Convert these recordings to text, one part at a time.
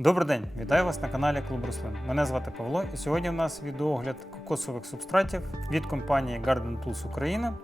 Добрий день, вітаю вас на каналі Клуб Рослин. Мене звати Павло, і сьогодні в нас відеоогляд кокосових субстратів від компанії Garden Tools Україна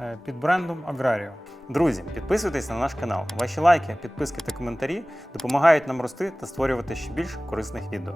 е, під брендом Agrario. Друзі, підписуйтесь на наш канал. Ваші лайки, підписки та коментарі допомагають нам рости та створювати ще більш корисних відео.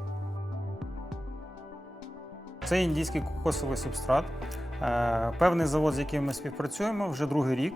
Це індійський кокосовий субстрат. Е, Певний завод, з яким ми співпрацюємо, вже другий рік.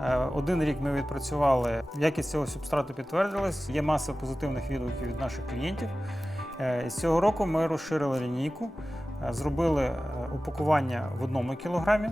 Е, Один рік ми відпрацювали. Якість цього субстрату підтвердилась. Є маса позитивних відгуків від наших клієнтів. Е, З цього року ми розширили лінійку, зробили упакування в одному кілограмі.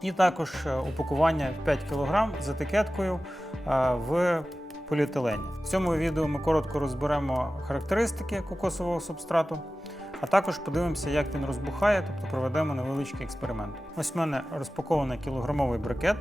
І також упакування в 5 кг з етикеткою в поліетилені. В цьому відео ми коротко розберемо характеристики кокосового субстрату, а також подивимося, як він розбухає, тобто проведемо невеличкий експеримент. Ось в мене розпакований кілограмовий брикет.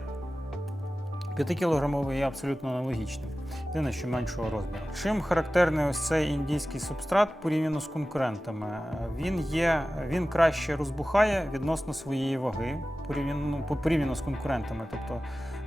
5-кілограмовий є абсолютно аналогічним, єдине, що меншого розміру. Чим характерний ось цей індійський субстрат порівняно з конкурентами? Він є, він краще розбухає відносно своєї ваги порівняно, ну, порівняно з конкурентами. Тобто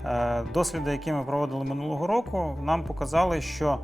е, досліди, які ми проводили минулого року, нам показали, що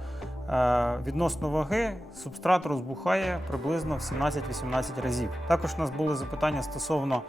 відносно ваги субстрат розбухає приблизно в 17-18 разів. Також у нас були запитання стосовно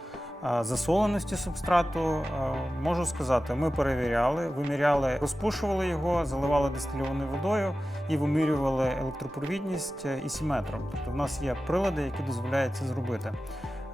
е, засоленості субстрату. Е, Можу сказати, ми перевіряли, виміряли, розпушували його, заливали дистильованою водою і вимірювали електропровідність е, і сіметром. Тобто в нас є прилади, які дозволяють це зробити.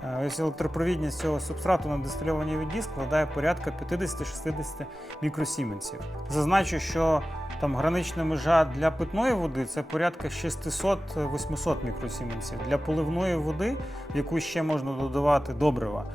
Е, Ось електропровідність цього субстрату на дистильованій воді складає порядка 50-60 мікросіменсів. Зазначу, що там гранична межа для питної води це порядка 600-800 мікросіменсів. Для поливної води, в яку ще можна додавати добрива,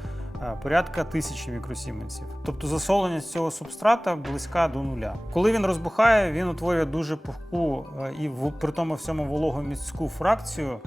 е, порядка 1000 мікросіменсів. Тобто засоленість цього субстрата близька до нуля. Коли він розбухає, він утворює дуже пухку е, і при тому всьому вологоміцьку фракцію.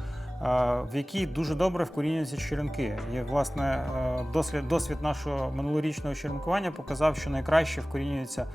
Е, В якій дуже добре вкорінюються черенки. І власне е, дослід, досвід нашого минулорічного черенкування показав, що найкраще вкорінюються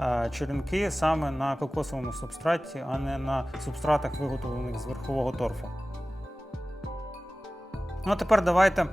е, черенки саме на кокосовому субстраті, а не на субстратах, виготовлених з верхового торфу. Ну а тепер давайте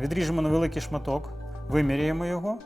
відріжемо невеликий шматок, виміряємо його,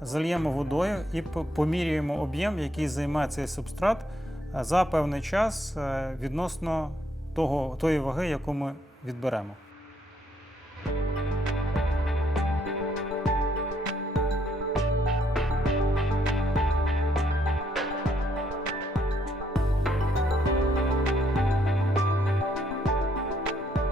зальємо водою і по- поміряємо об'єм, який займе цей субстрат за певний час відносно того, тої ваги, яку ми відберемо.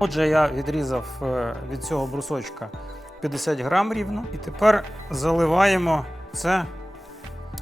Отже, я відрізав е, від цього брусочка 50 грам рівно. І тепер заливаємо це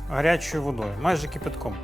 гарячою водою, майже кипятком.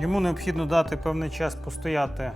Йому необхідно дати певний час постояти,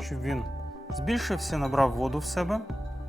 щоб він збільшився, набрав воду в себе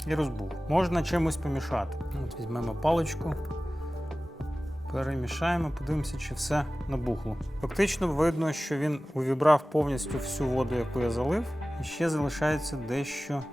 і розбув. Можна чимось помішати. От візьмемо паличку, перемішаємо, подивимося, чи все набухло. Фактично видно, що він увібрав повністю всю воду, яку я залив, і ще залишається дещо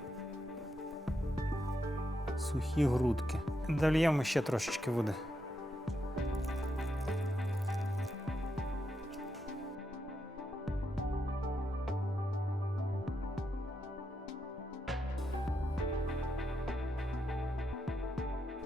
сухі грудки. Дольємо ще трошечки води.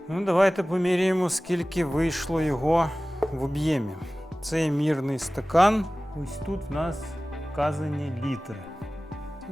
Ну, давайте поміряємо, скільки вийшло його в об'ємі. Це мірний стакан. Ось тут в нас вказані літри.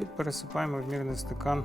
І пересипаємо в мірний стакан.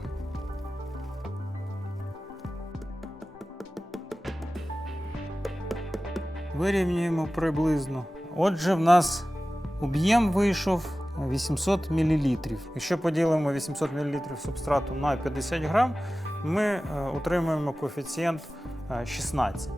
Вирівнюємо приблизно. Отже, в нас об'єм вийшов 800 мл. Якщо поділимо 800 мл субстрату на 50 грам, ми е, отримуємо коефіцієнт е, 16.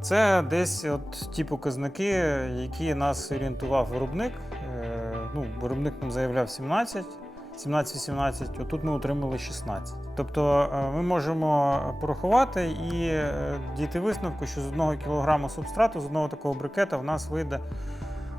Це десь от ті показники, які нас орієнтував виробник. Е, Ну, виробник нам заявляв 17, 17-18, отут ми отримали 16. Тобто е, ми можемо порахувати і е, дійти висновку, що з 1 кг субстрату, з одного такого брикета в нас вийде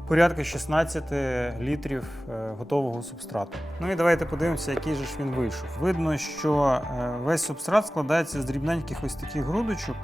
порядка 16 літрів е, готового субстрату. Ну і давайте подивимося, який же ж він вийшов. Видно, що е, весь субстрат складається з дрібненьких ось таких грудочок,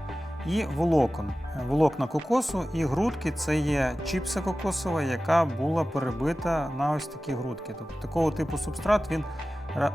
і волокон. Е, Волокна кокосу і грудки це є чіпса кокосова, яка була перебита на ось такі грудки. Тобто такого типу субстрат він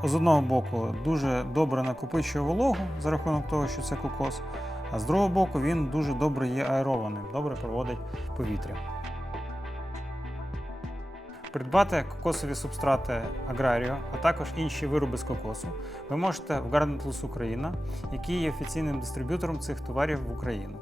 з одного боку дуже добре накопичує вологу за рахунок того, що це кокос, а з другого боку він дуже добре є аерованим, добре проводить повітря. Придбати кокосові субстрати Аграріо, а також інші вироби з кокосу ви можете в Garden Plus Україна, який є офіційним дистриб'ютором цих товарів в Україну.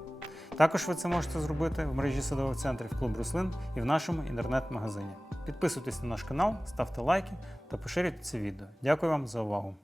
Також ви це можете зробити в мережі садових центрів Клуб Руслин і в нашому інтернет-магазині. Підписуйтесь на наш канал, ставте лайки та поширюйте це відео. Дякую вам за увагу!